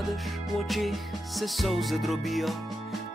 padeš v očeh, se solze drobijo.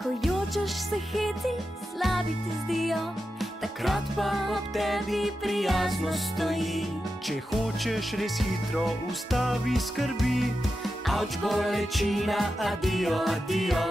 Ko jočeš se heci, slabi ti zdijo. Takrat pa ob tebi prijazno stoji. Če hočeš res hitro, ustavi skrbi. Avč bolečina, adijo, adijo.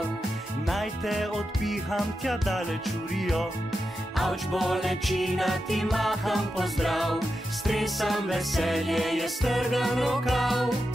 Naj te odpiham tja daleč urijo. Avč bolečina, ti maham pozdrav. Stresam veselje, je strgan rokav.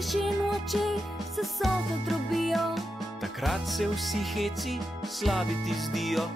Zboliš in v očeh se solze drobijo. Takrat se vsi heci, slabi ti zdijo.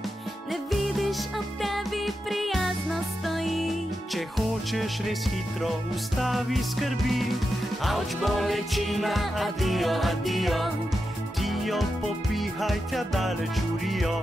Ne vidiš ob tebi prijazno stoji. Če hočeš res hitro, ustavi skrbi. Avč bolečina, adijo, adijo. Ti jo popihaj tja daleč urijo.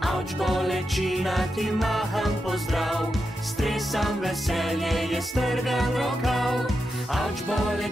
Avč bolečina, ti maham pozdrav. Stresam veselje, je strgan rokav.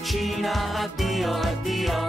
Avč bolečina, adijo, adijo.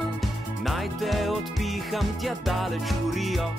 Naj te odpiham tja daleč urijo.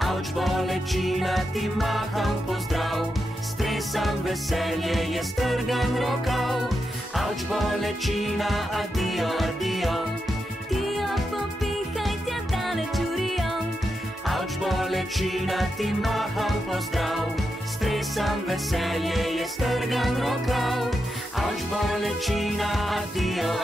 Avč bolečina, ti maham pozdrav. Stresam veselje, je strgan rokav. Avč bolečina, adijo, adijo. Ti jo popihaj tja daleč urijo. Avč bolečina, ti maham pozdrav. Stresam veselje, je strgan rokav. Avč bolečina, adijo.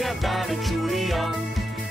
Tja daleč urijo.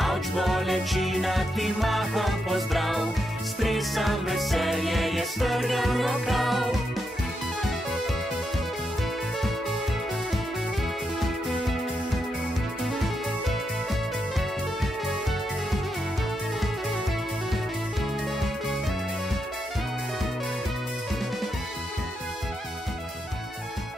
Avč bolečina, ti maham pozdrav.